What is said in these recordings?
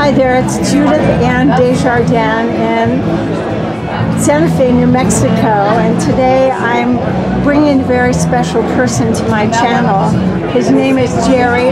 Hi there, it's Judith Anne Desjardins in Santa Fe, New Mexico, and today I'm bringing a very special person to my channel. His name is Jerry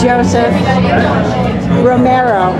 Joseph Romero,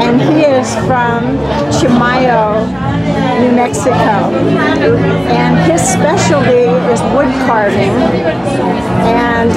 and he is from Chimayo, New Mexico. And his specialty is wood carving, and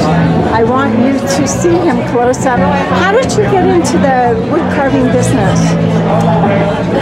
I want you to see him close up. How did you get into the wood carving business?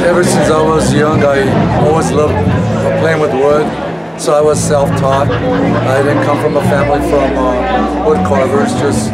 Ever since I was young, I always loved playing with wood. So I was self-taught. I didn't come from a family from uh, wood carvers. Just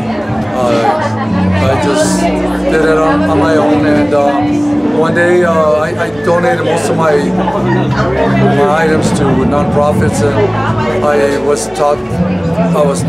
I just did it on, on my own. And uh, one day uh, I, I, donated most of my my items to nonprofits, and I was taught I was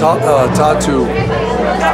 taught uh, taught to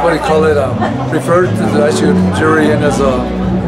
what do you call it? Uh, referred to the actually jury in as a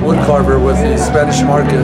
wood carver with the Spanish market.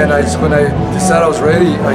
And I just, when I decided I was ready, I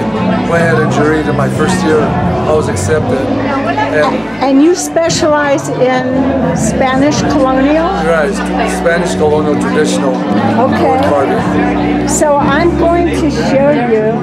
went ahead and juried in my first year. I was accepted. And, and you specialize in Spanish colonial? Right, Spanish colonial traditional okay. carving. So I'm going to show you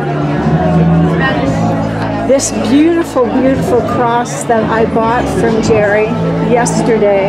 this beautiful, beautiful cross that I bought from Jerry yesterday.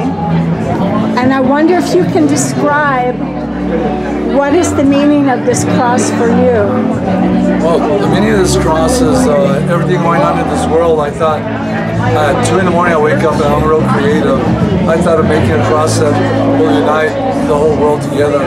And I wonder if you can describe what is the meaning of this cross for you? Well, the meaning of this cross is uh, everything going on in this world. I thought at 2 in the morning I wake up and I'm real creative. I thought of making a cross that will unite the whole world together,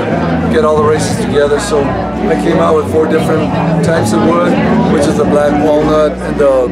get all the races together. So I came out with four different types of wood, which is the black walnut and the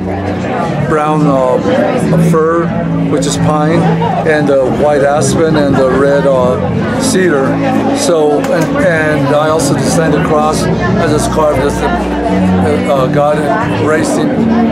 brown uh, fir, which is pine, and the white aspen and the red uh, cedar. So, and, and, I also designed a cross. I just carved this uh, God racing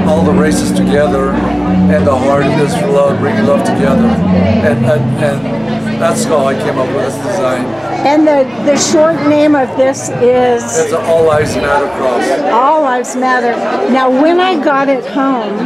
all the races together, and the heart is love, bringing love together, and, and, and that's how I came up with this design. And the, the short name of this is? It's an All Lives Matter cross. All Lives Matter. Now, when I got it home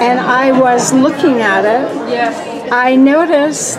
and I was looking at it, I noticed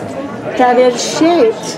that it's shaped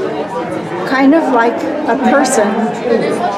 kind of like a person.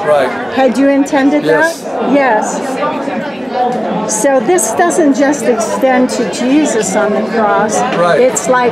Right. Had you intended yes. that? Yes. So this doesn't just extend to Jesus on the cross. Right. It's like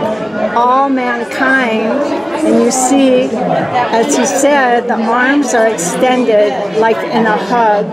all mankind. And you see, as he said, the arms are extended like in a hug.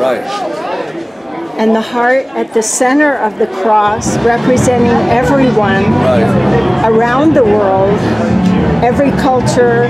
Right. And the heart at the center of the cross, representing everyone right. around the world, every culture,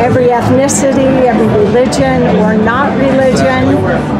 every ethnicity, every religion or not religion.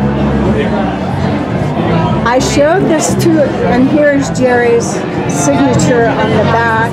Showed this to, and here's Jerry's signature on the back.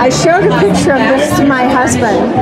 I showed a picture of this to my husband,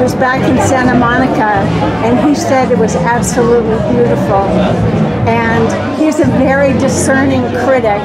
who's back in Santa Monica, and he said it was absolutely beautiful. And he's a very discerning critic,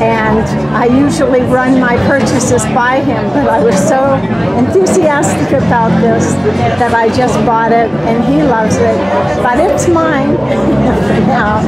and I usually run my purchases by him, but I was so enthusiastic about this that I just bought it, and he loves it. But it's mine now.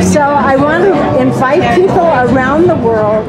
So I want to invite people around the world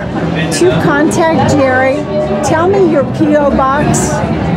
to contact Jerry. Tell me your P.O. box.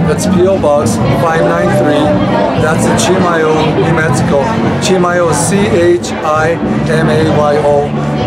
That's P.O. Box 593. That's in Chimayo, New Mexico. Chimayo C-H-I-M-A-Y-O,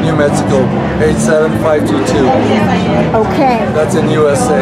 New Mexico, 87522. Okay. That's in USA.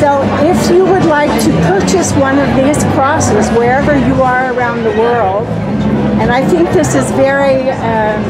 So if you would like to purchase one of these crosses wherever you are around the world, and I think this is very um,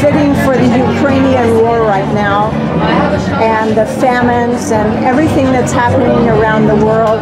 fitting for the Ukrainian war right now and the famines and everything that's happening around the world.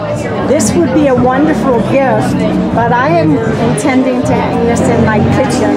This would be a wonderful gift, but I am intending to hang this in my kitchen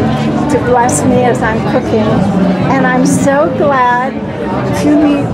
to bless me as I'm cooking. And I'm so glad to meet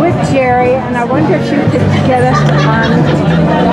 with Jerry, and I wonder if you could get us on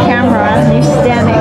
camera, He's standing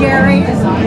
Jerry,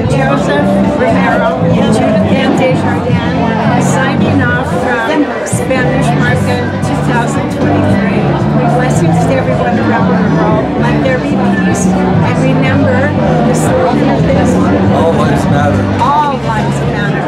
Joseph Romero, Judith Anne Desjardins, signing off from Spanish Market 2023. We bless you to everyone around the world. Let there be peace. And remember the slogan of this. All lives matter. All lives matter.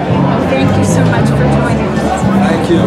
Thank you so much for joining us. Thank you.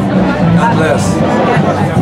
God bless. God bless.